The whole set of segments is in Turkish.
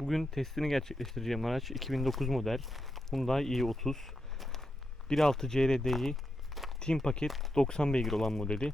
Bugün testini gerçekleştireceğim araç 2009 model Hyundai i30 1.6 CRD'yi Team paket 90 beygir olan modeli.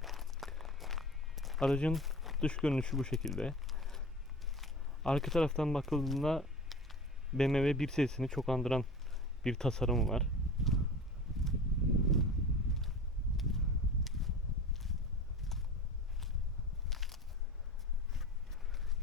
Aracın dış görünüşü bu şekilde. Arka taraftan bakıldığında BMW 1 serisini çok andıran bir tasarımı var.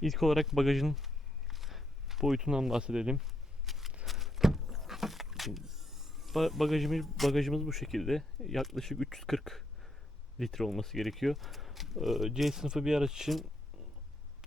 İlk olarak bagajın boyutundan bahsedelim. Ba- bagajımız bagajımız bu şekilde. Yaklaşık 340 litre olması gerekiyor. Ee, C sınıfı bir araç için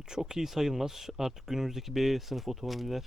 çok iyi sayılmaz. Artık günümüzdeki B sınıf otomobiller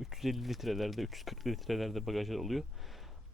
350 litrelerde, 340 litrelerde bagajlar oluyor.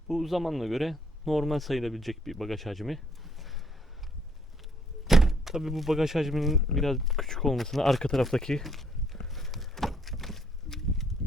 Bu zamanla göre normal sayılabilecek bir bagaj hacmi. Tabii bu bagaj hacminin biraz küçük olmasına arka taraftaki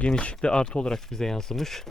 genişlikte artı olarak bize yansımış.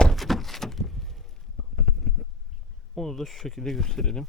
Onu da şu şekilde gösterelim.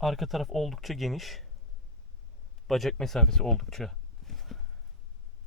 Arka taraf oldukça geniş. Bacak mesafesi oldukça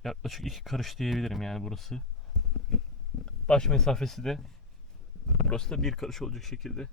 yaklaşık iki karış diyebilirim yani burası. Baş mesafesi de burası da bir karış olacak şekilde.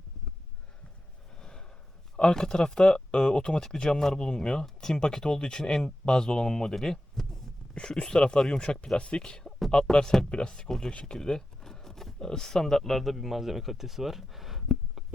Arka tarafta e, otomatikli camlar bulunmuyor. Team paket olduğu için en bazlı olanın modeli. Şu üst taraflar yumuşak plastik, altlar sert plastik olacak şekilde. E, standartlarda bir malzeme kalitesi var.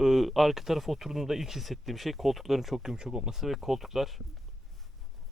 E, arka tarafa oturduğumda ilk hissettiğim şey koltukların çok yumuşak olması ve koltuklar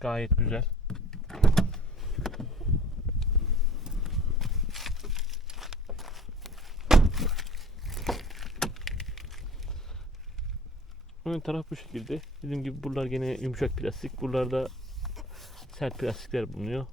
gayet güzel. Ön taraf bu şekilde. Dediğim gibi buralar gene yumuşak plastik. Buralarda sert plastikler bulunuyor.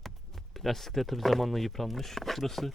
Plastikler tabi zamanla yıpranmış. Burası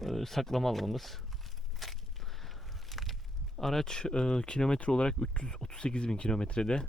e, saklama alanımız. Araç e, kilometre olarak 338 bin kilometrede.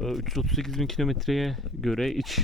E, 338 bin kilometreye göre iç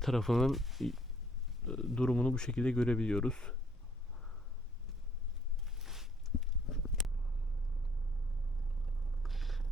tarafının e, durumunu bu şekilde görebiliyoruz.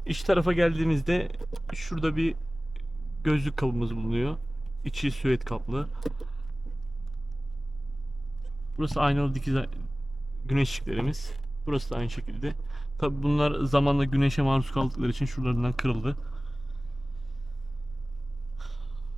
İç tarafa geldiğimizde şurada bir gözlük kabımız bulunuyor. İçi süet kaplı. Burası aynalı dikiz güneş ışıklarımız. Burası da aynı şekilde. Tabi bunlar zamanla güneşe maruz kaldıkları için şuralarından kırıldı.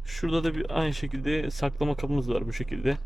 Şurada da bir aynı şekilde saklama kabımız var bu şekilde.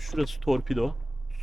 Şurası torpido.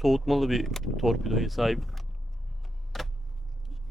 Soğutmalı bir torpidoya sahip.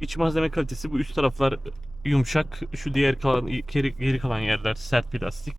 İç malzeme kalitesi bu üst taraflar yumuşak. Şu diğer kalan geri, geri kalan yerler sert plastik.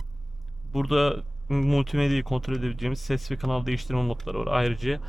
Burada multimedyayı kontrol edebileceğimiz ses ve kanal değiştirme modları var. Ayrıca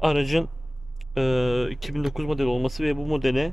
aracın e, 2009 model olması ve bu modele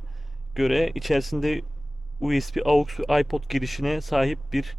göre içerisinde USB, AUX ve iPod girişine sahip bir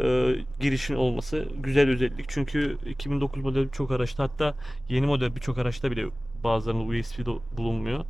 e, girişin olması güzel özellik. Çünkü 2009 model birçok araçta hatta yeni model birçok araçta bile bazılarında USB bulunmuyor.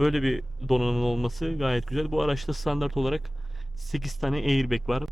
Böyle bir donanımın olması gayet güzel. Bu araçta standart olarak 8 tane airbag var.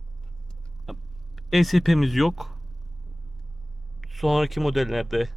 ESP'miz yok. Sonraki modellerde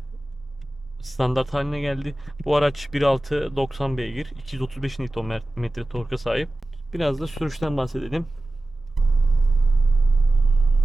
standart haline geldi. Bu araç 1.6 90 beygir, 235 Nm torka sahip. Biraz da sürüşten bahsedelim.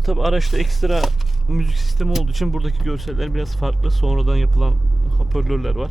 Tabi araçta ekstra müzik sistemi olduğu için buradaki görseller biraz farklı. Sonradan yapılan hoparlörler var.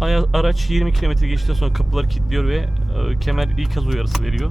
Araç 20 km geçtikten sonra kapıları kilitliyor ve e, kemer ikaz uyarısı veriyor.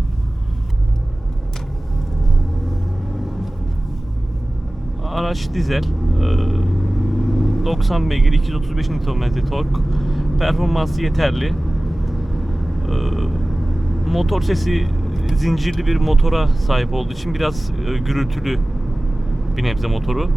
Araç dizel. e, 90 beygir, 235 Nm tork. Performansı yeterli. E, Motor sesi zincirli bir motora sahip olduğu için biraz e, gürültülü bir nebze motoru.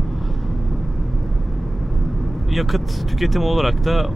Yakıt tüketimi olarak da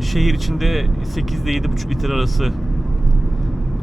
şehir içinde 8 ile 7,5 litre arası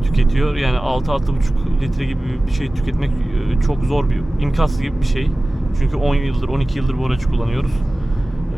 tüketiyor. Yani 6-6,5 litre gibi bir şey tüketmek e, çok zor bir, imkansız gibi bir şey. Çünkü 10 yıldır, 12 yıldır bu aracı kullanıyoruz.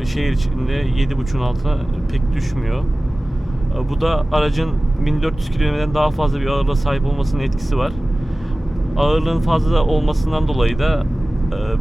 E, Şehir içinde 7,5'un altına pek düşmüyor. E, Bu da aracın 1400 kilometreden daha fazla bir ağırlığa sahip olmasının etkisi var. Ağırlığın fazla olmasından dolayı da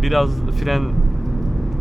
biraz fren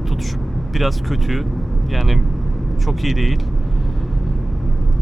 tutuşu biraz kötü. Yani çok iyi değil.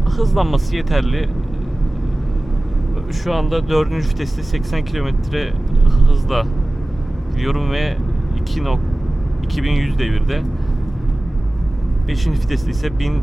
Hızlanması yeterli. Şu anda 4. viteste 80 kilometre hızla gidiyorum ve 2 nok 2100 devirde. 5. viteste ise 1000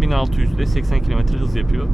1600'de 80 kilometre hız yapıyor.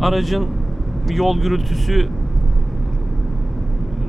Aracın yol gürültüsü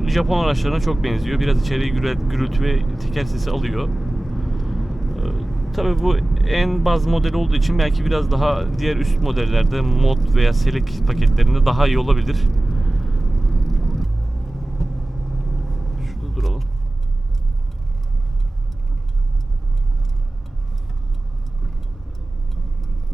Japon araçlarına çok benziyor. Biraz içeriye gürül- gürültü ve teker sesi alıyor. Tabii bu en baz model olduğu için belki biraz daha diğer üst modellerde mod veya select paketlerinde daha iyi olabilir. Şurada duralım.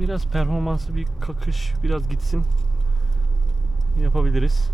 Biraz performansı bir kakış biraz gitsin. Yapabiliriz.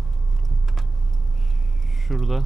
Şurada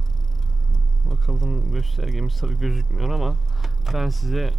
bakalım göstergemiz tabi gözükmüyor ama ben size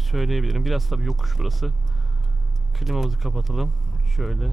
söyleyebilirim. Biraz tabi yokuş burası. Klimamızı kapatalım. Şöyle.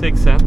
Seksen.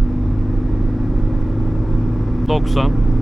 90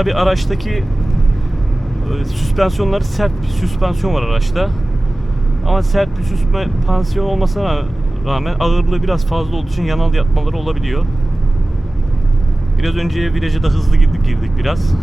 Tabi araçtaki e, süspansiyonları sert bir süspansiyon var araçta. Ama sert bir süspansiyon olmasına rağmen ağırlığı biraz fazla olduğu için yanal yatmaları olabiliyor. Biraz önce viraja da hızlı girdik girdik biraz.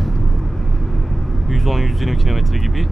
110-120 km gibi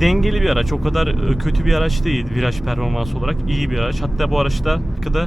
dengeli bir araç. O kadar e, kötü bir araç değil viraj performansı olarak. iyi bir araç. Hatta bu araçta da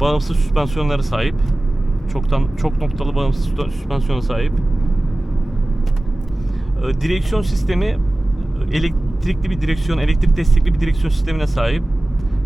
bağımsız süspansiyonlara sahip. Çoktan çok noktalı bağımsız süspan- süspansiyona sahip. E, Direksiyon sistemi elektrikli bir direksiyon, elektrik destekli bir direksiyon sistemine sahip.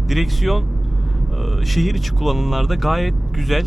Direksiyon e, şehir içi kullanımlarda gayet güzel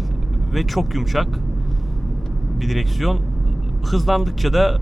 ve çok yumuşak bir direksiyon. Hızlandıkça da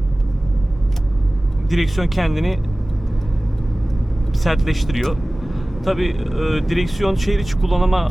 direksiyon kendini sertleştiriyor. Tabi e, direksiyon şehir içi kullanıma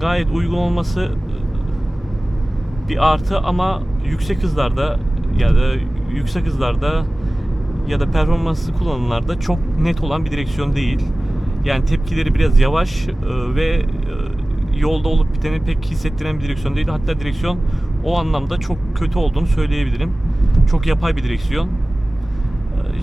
gayet uygun olması bir artı ama yüksek hızlarda ya da yüksek hızlarda ya da performanslı kullanımlarda çok net olan bir direksiyon değil. Yani tepkileri biraz yavaş e, ve e, yolda olup biteni pek hissettiren bir direksiyon değil. Hatta direksiyon o anlamda çok kötü olduğunu söyleyebilirim. Çok yapay bir direksiyon. E,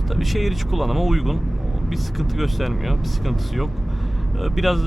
Tabii şehir içi kullanıma uygun. Bir sıkıntı göstermiyor. Bir sıkıntısı yok. Biraz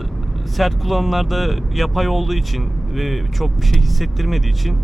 sert kullanımlarda yapay olduğu için ve çok bir şey hissettirmediği için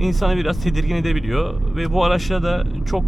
insanı biraz tedirgin edebiliyor ve bu araçla da çok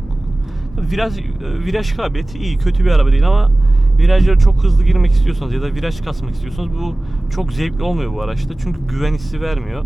viraj viraj kabiliyeti iyi, kötü bir araba değil ama virajlara çok hızlı girmek istiyorsanız ya da viraj kasmak istiyorsanız bu çok zevkli olmuyor bu araçta. Çünkü güven hissi vermiyor.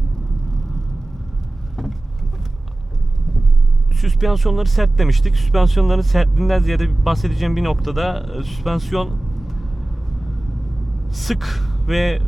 Süspansiyonları sert demiştik. Süspansiyonların sertliğinden ziyade bahsedeceğim bir noktada e, süspansiyon sık ve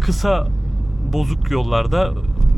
kısa bozuk yollarda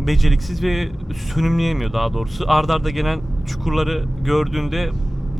beceriksiz ve sönümleyemiyor daha doğrusu. Ardarda arda gelen çukurları gördüğünde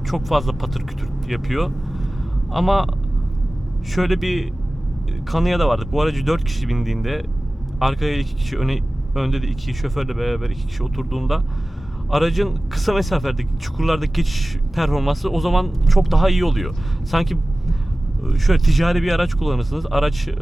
çok fazla patır kütür yapıyor. Ama şöyle bir kanıya da vardı. Bu aracı 4 kişi bindiğinde arkaya 2 kişi öne önde de 2 şoförle beraber 2 kişi oturduğunda aracın kısa mesafelerdeki çukurlardaki geçiş performansı o zaman çok daha iyi oluyor. Sanki e, şöyle ticari bir araç kullanırsınız. Araç e,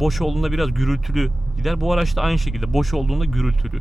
boş olduğunda biraz gürültülü gider. Bu araç da aynı şekilde boş olduğunda gürültülü.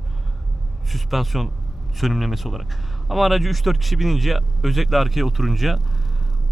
Süspansiyon sönümlemesi olarak. Ama aracı 3-4 kişi binince özellikle arkaya oturunca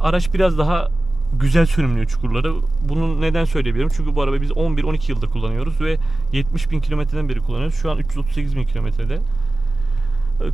araç biraz daha güzel sönümlüyor çukurları. Bunu neden söyleyebilirim? Çünkü bu arabayı biz 11-12 yılda kullanıyoruz ve 70 bin kilometreden beri kullanıyoruz. Şu an 338 bin kilometrede. E,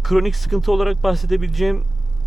Kronik sıkıntı olarak bahsedebileceğim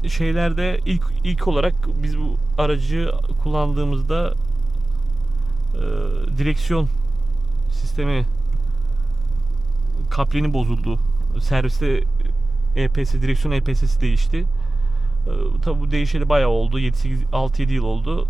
şeylerde ilk ilk olarak biz bu aracı kullandığımızda direksiyon sistemi kaplini bozuldu. Serviste EPS direksiyon EPS'si değişti. E, tabi bu değişeli bayağı oldu. 7 6 7 yıl oldu.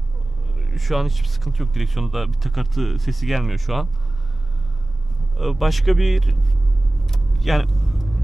Şu an hiçbir sıkıntı yok direksiyonda. Bir takırtı sesi gelmiyor şu an. E, başka bir yani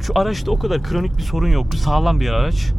şu araçta o kadar kronik bir sorun yok. Sağlam bir araç.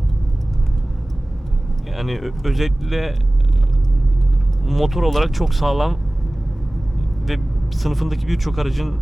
Yani özellikle motor olarak çok sağlam ve sınıfındaki birçok aracın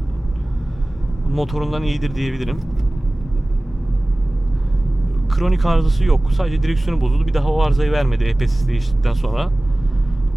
motorundan iyidir diyebilirim. Kronik arızası yok. Sadece direksiyonu bozuldu. Bir daha o arızayı vermedi EPS değiştikten sonra.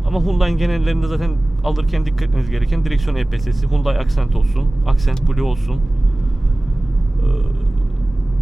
Ama Hyundai'nin genellerinde zaten alırken dikkat etmeniz gereken direksiyon EPS'si. Hyundai Accent olsun, Accent Blue olsun. Ee,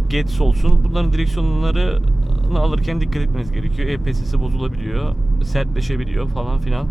Getz olsun. Bunların direksiyonlarını alırken dikkat etmeniz gerekiyor. EPS'si bozulabiliyor, sertleşebiliyor falan filan.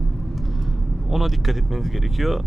Ona dikkat etmeniz gerekiyor.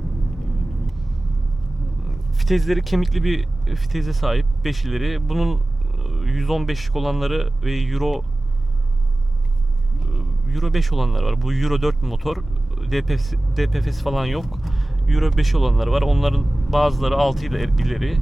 Fitezleri kemikli bir fiteze sahip. Beşileri. Bunun e, 115'lik olanları ve Euro e, Euro 5 olanlar var. Bu Euro 4 motor. DPF, DPF'si falan yok. Euro 5 olanlar var. Onların bazıları 6 ile ileri.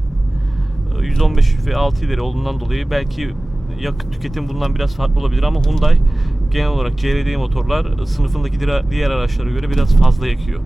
E, 115 ve 6 ileri olduğundan dolayı belki yakıt tüketim bundan biraz farklı olabilir ama Hyundai genel olarak CRD motorlar sınıfındaki diğer araçlara göre biraz fazla yakıyor.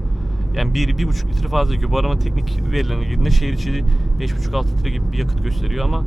Yani 1 1,5 litre fazla yakıyor. Bu arama teknik verilerine girdiğinde şehir içi 5,5-6 litre gibi bir yakıt gösteriyor ama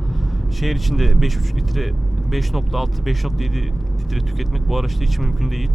şehir içinde 5,5 litre 5.6 5.7 litre tüketmek bu araçta hiç mümkün değil.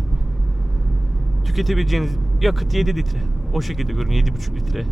Tüketebileceğiniz yakıt 7 litre. O şekilde görün 7,5 litre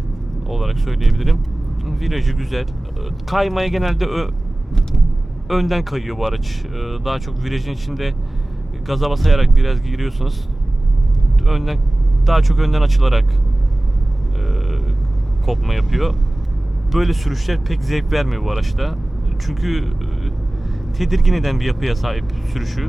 olarak söyleyebilirim. Virajı güzel. Kaymaya genelde önden kayıyor bu araç. Ee, Daha çok virajın içinde gaza basayarak biraz giriyorsunuz. Önden daha çok önden açılarak e, kopma yapıyor. Böyle sürüşler pek zevk vermiyor bu araçta. Çünkü e, tedirgin eden bir yapıya sahip sürüşü. Ee,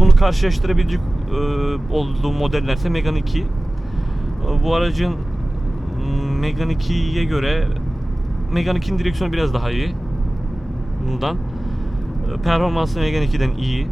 Bunu karşılaştırabilecek e, olduğu modellerse Megane 2. E, Bu aracın Megane 2'ye göre Megane 2'nin direksiyonu biraz daha iyi. Bundan. Performansı Megane 2'den iyi.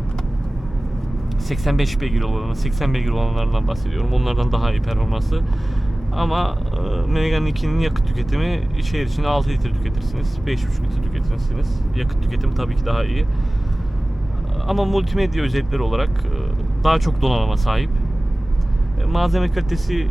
85 beygir olanı, 80 beygir olanlardan bahsediyorum. Onlardan daha iyi performansı. Ama e, Megane 2'nin yakıt tüketimi şehir içinde 6 litre tüketirsiniz. 5,5 litre tüketirsiniz. Yakıt tüketimi tabii ki daha iyi. Ama multimedya özellikleri olarak e, daha çok donanıma sahip. E, Malzeme kalitesi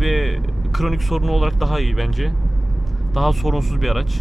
ve kronik sorunu olarak daha iyi bence. Daha sorunsuz bir araç.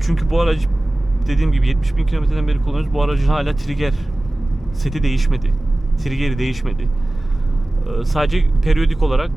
Çünkü bu aracı dediğim gibi 70 bin kilometreden beri kullanıyoruz. Bu aracın hala trigger seti değişmedi. Triggeri değişmedi. Ee, Sadece periyodik olarak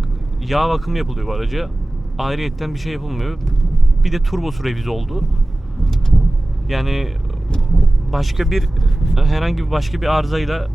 yağ bakımı yapılıyor bu araca. Ayrıyetten bir şey yapılmıyor. Bir de turbosu revize oldu. Yani başka bir herhangi bir başka bir arızayla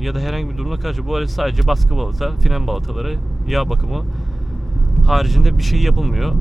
ya da herhangi bir durumla karşı bu aracı sadece baskı balata, fren balataları, yağ bakımı haricinde bir şey yapılmıyor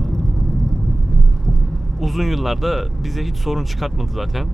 uzun yıllarda bize hiç sorun çıkartmadı zaten.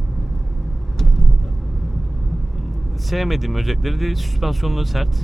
Sevmediğim özellikleri de süspansiyonları sert. Ee,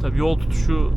Tabii yol tutuşu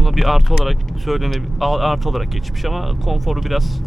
buna bir artı olarak söylenebilir, artı olarak geçmiş ama konforu biraz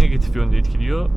negatif yönde etkiliyor.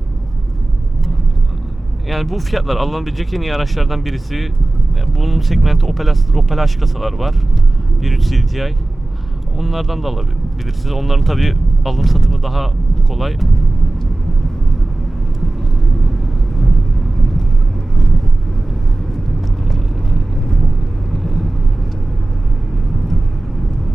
Yani bu fiyatlar alınabilecek en iyi araçlardan birisi. Yani bunun segmenti Opel Opel H kasalar var. 1.3 CDTI. Onlardan da alabilirsiniz. Onların tabi alım satımı daha kolay.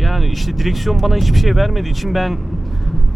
Yani işte direksiyon bana hiçbir şey vermediği için ben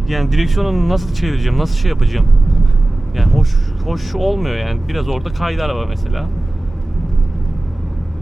yani direksiyonu nasıl çevireceğim, nasıl şey yapacağım? Yani hoş hoş olmuyor yani. Biraz orada kaydı araba mesela.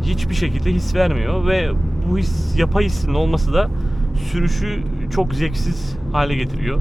Hiçbir şekilde his vermiyor ve bu his yapay hissin olması da sürüşü çok zevksiz hale getiriyor.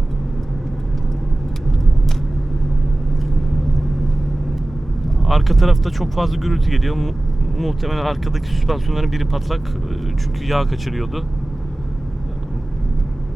Arka tarafta çok fazla gürültü geliyor. Mu- muhtemelen arkadaki süspansiyonların biri patlak e, çünkü yağ kaçırıyordu.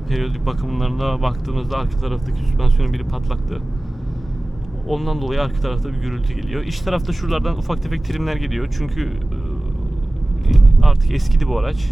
Periyodik bakımlarına baktığımızda arka taraftaki süspansiyonun biri patlaktı. Ondan dolayı arka tarafta bir gürültü geliyor. İç tarafta şuralardan ufak tefek trimler geliyor. Çünkü e, artık eskidi bu araç.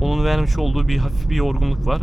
Onun vermiş olduğu bir hafif bir yorgunluk var.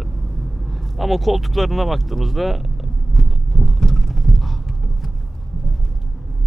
Ama koltuklarına baktığımızda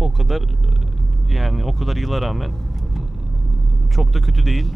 o kadar yani o kadar yıla rağmen çok da kötü değil.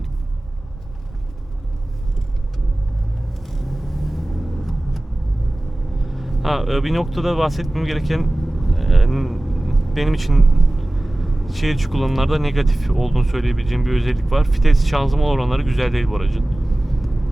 Ha e, bir noktada bahsetmem gereken e, benim için şehir içi kullanımlarda negatif olduğunu söyleyebileceğim bir özellik var. Vites şanzıman oranları güzel değil bu aracın.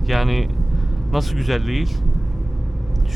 Yani nasıl güzel değil?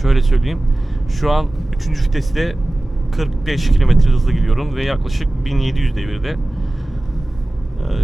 Şöyle söyleyeyim. Şu an 3. viteste 45 km hızla gidiyorum ve yaklaşık 1700 devirde.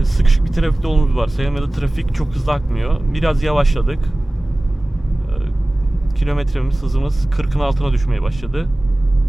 Ee, Sıkışık bir trafikte olduğumuz varsayalım ya da trafik çok hızlı akmıyor. Biraz yavaşladık. Kilometremiz, hızımız 40'ın altına düşmeye başladı.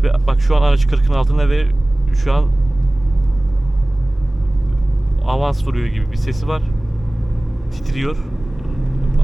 Ve bak şu an araç 40'ın altında ve şu an avans vuruyor gibi bir sesi var. Titriyor.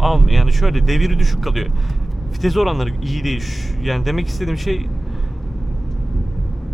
Al yani şöyle deviri düşük kalıyor. Vites oranları iyi değil. Yani demek istediğim şey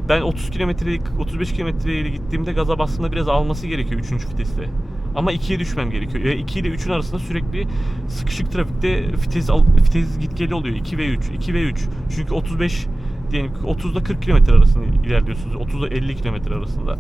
ben 30 kilometrelik 35 kilometreyle gittiğimde gaza bastığımda biraz alması gerekiyor 3. viteste. Ama 2'ye düşmem gerekiyor. Ve 2 ile 3'ün arasında sürekli sıkışık trafikte vites al, vites gitgeli oluyor. 2 ve 3, 2 ve 3. Çünkü 35 diyelim ki 30 ile 40 kilometre arasında ilerliyorsunuz. 30 ile 50 kilometre arasında.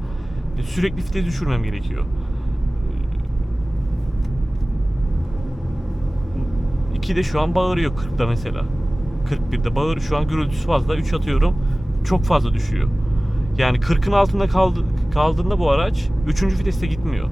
E, Sürekli vites düşürmem gerekiyor. 2'de şu an bağırıyor 40'da mesela. 41'de bağır şu an gürültüsü fazla. 3 atıyorum. Çok fazla düşüyor. Yani 40'ın altında kaldı, kaldığında bu araç 3. viteste gitmiyor.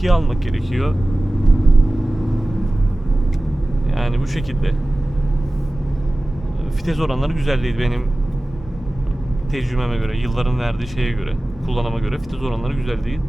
2'yi almak gerekiyor. Yani bu şekilde. Vites oranları güzel değil benim tecrübeme göre, yılların verdiği şeye göre, kullanıma göre vites oranları güzel değil.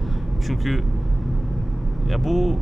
Çünkü ya bu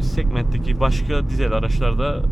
segmentteki başka dizel araçlarda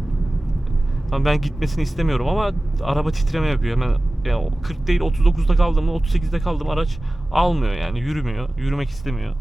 ben gitmesini istemiyorum ama araba titreme yapıyor. Hemen yani o 40 değil 39'da kaldım mı 38'de kaldım araç almıyor yani yürümüyor. Yürümek istemiyor.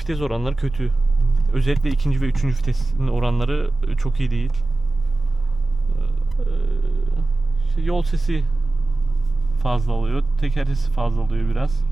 Vites oranları kötü. Özellikle ikinci ve üçüncü vitesin oranları çok iyi değil. Ee, işte yol sesi fazla oluyor. Teker sesi fazla oluyor biraz.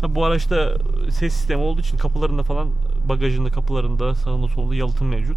Tabi bu araçta ses sistemi olduğu için kapılarında falan bagajında kapılarında sağında solunda yalıtım mevcut.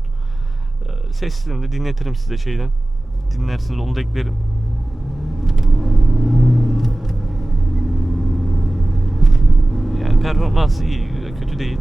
Ses sistemini de dinletirim size şeyden. Dinlersiniz onu da eklerim. Yani performansı iyi, kötü değil.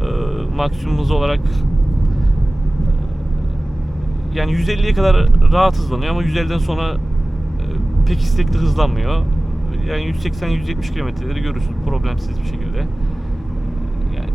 Ee, maksimum olarak e, yani 150'ye kadar rahat hızlanıyor ama 150'den sonra e, pek istekli hızlanmıyor. Yani 180-170 kilometreleri görürsünüz problemsiz bir şekilde. Yani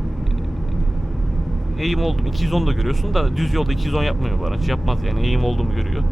eğim oldum 210 da görüyorsun da düz yolda 210 yapmıyor bu araç. Yapmaz yani eğim olduğumu görüyor.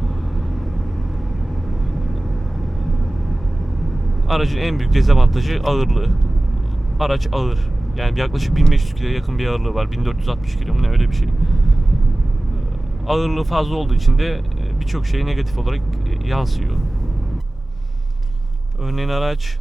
Aracın en büyük dezavantajı ağırlığı. Araç ağır. Yani yaklaşık 1500 kilo yakın bir ağırlığı var. 1460 kilo mu ne öyle bir şey. Ağırlığı fazla olduğu için de e, birçok şey negatif olarak e, yansıyor. Örneğin araç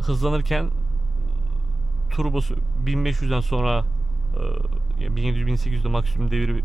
hızlanırken turbosu 1500'den sonra e, 1700-1800'de maksimum devir e,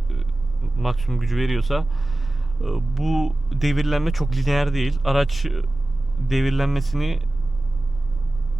maksimum gücü veriyorsa e, bu devirlenme çok lineer değil. Araç e, devirlenmesini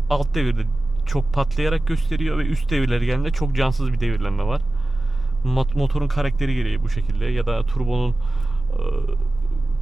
alt devirde çok patlayarak gösteriyor ve üst devirlere geldiğinde çok cansız bir devirlenme var. Mot- Motorun karakteri gereği bu şekilde ya da turbonun e,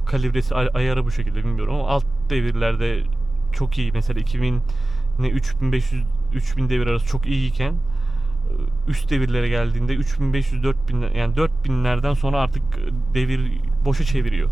kalibresi ay- ayarı bu şekilde bilmiyorum ama alt devirlerde çok iyi. Mesela 2000 ne 3500 3000 devir arası çok iyiyken e, üst devirlere geldiğinde 3500 4000 yani 4000'lerden sonra artık devir boşa çeviriyor.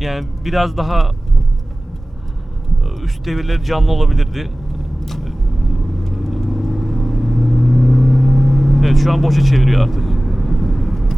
Yani biraz daha e, üst devirleri canlı olabilirdi. Evet şu an boşa çeviriyor artık.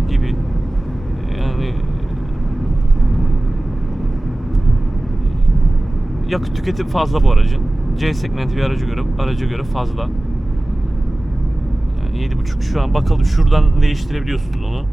Gibi. Yani yakıt tüketimi fazla bu aracın. C segmenti bir araca göre araca göre fazla. Yani 7.5 şu an bakalım şuradan değiştirebiliyorsunuz onu.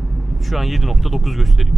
Şu an 7.9 gösteriyor.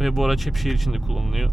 Ve bu araç hep şehir içinde kullanılıyor.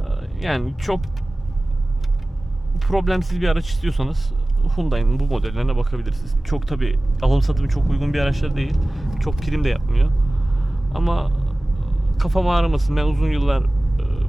Ee, Yani çok problemsiz bir araç istiyorsanız Hyundai'nin bu modellerine bakabilirsiniz. Çok tabi alım satımı çok uygun bir araçlar değil. Çok prim de yapmıyor. Ama kafam ağrımasın. Ben uzun yıllar e,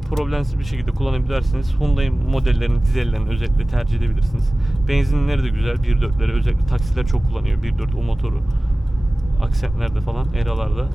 problemsiz bir şekilde kullanabilirsiniz. Hyundai modellerinin, dizellerini özellikle tercih edebilirsiniz. Benzinleri de güzel. 1.4'leri özellikle taksiler çok kullanıyor. 1.4 o motoru. Aksentlerde falan, eralarda.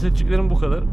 Bahsedeceklerim bu kadar. Ee,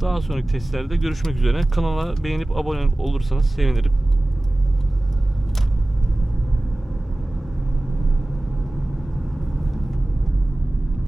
Daha sonraki testlerde görüşmek üzere. Kanala beğenip abone olursanız sevinirim.